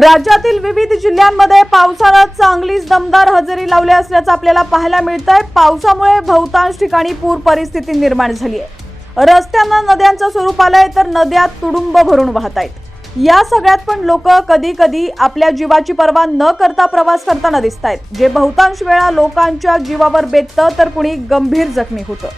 राज्यातील विविध जिल्ह्यांमध्ये पावसानं चांगलीच दमदार हजेरी लावली असल्याचं आपल्याला पाहायला मिळत आहे पावसामुळे बहुतांश ठिकाणी पूर परिस्थिती निर्माण झाली आहे रस्त्यांना नद्यांचं स्वरूप आलंय तर नद्या तुडुंब भरून वाहत आहेत या सगळ्यात पण लोक कधी कधी आपल्या जीवाची पर्वा न करता प्रवास करताना दिसत आहेत जे बहुतांश वेळा लोकांच्या जीवावर बेततं तर कुणी गंभीर जखमी होतं.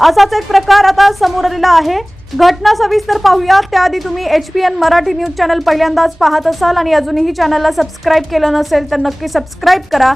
असाच एक प्रकार आता समोर आलेला आहे. घटना सविस्तर पाहूया. त्याआधी तुम्ही H P N Marathi news channel पहिल्यांदाच पाहत असाल आणि अजूनही चॅनलला सबस्क्राईब केलं नसेल तर नक्की सबस्क्राईब करा.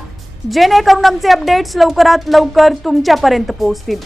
जेणेकरून आमचे अपडेट्स लवकरात लवकर तुमच्यापर्यंत पोहोचतील.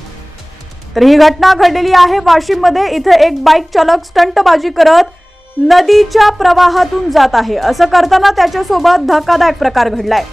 तर ही घटना घडलेली आहे वाशिममध्ये. इथं एक बाईक चालक स्टंटबाजी करत नदीच्या प्रवाहातून जात आहे. असं करताना त्याच्यासोबत धक्कादायक प्रकार घडलाय.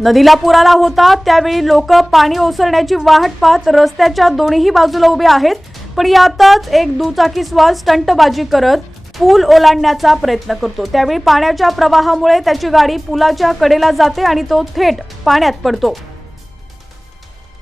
नदीला पूर आला होता. त्यावेळी लोक पाणी ओसरण्याची वाहट पाहत रस्त्याच्या दोन्ही बाजूला उभे आहेत. पण यातच एक दुचाकी स्वार स्टंटबाजी करत पूल ओलांडण्याचा प्रयत्न करतो. त्यावेळी पाण्याच्या प्रवाहामुळे त्याची गाडी पुलाच्या कडेला जाते आणि तो थेट पाण्यात पडतो.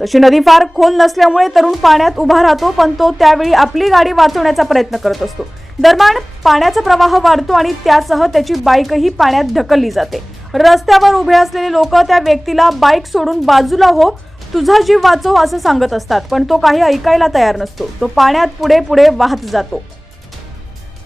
तशी नदी फार खोल नसल्यामुळे तरुण पाण्यात उभा राहतो पण तो त्यावेळी आपली गाडी वाचवण्याचा प्रयत्न करत असतो. दरम्यान पाण्याचा प्रवाह वाढतो आणि त्यासह त्याची बाईकही पाण्यात ढकलली जाते. रस्त्यावर उभे असलेले लोक त्या व्यक्तीला बाईक सोडून बाजूला हो तुझा जीव वाचव असं सांगत असतात पण तो काही ऐकायला तयार नसतो. तो पाण्यात पुढे पुढे वाहत जातो.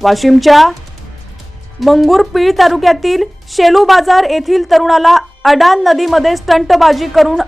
वाशिमच्या मंगूरपीळ तालुक्यातील शेलू बाजार येथील तरुणाला अडान नदीमध्ये स्टंटबाजी करून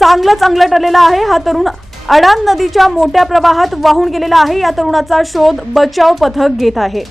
चांगलं चांगलं टरलेला आहे. हा तरुण अडान नदीच्या मोठ्या प्रवाहात वाहून गेलेला आहे. या तरुणाचा शोध बचाव पथक घेत आहे.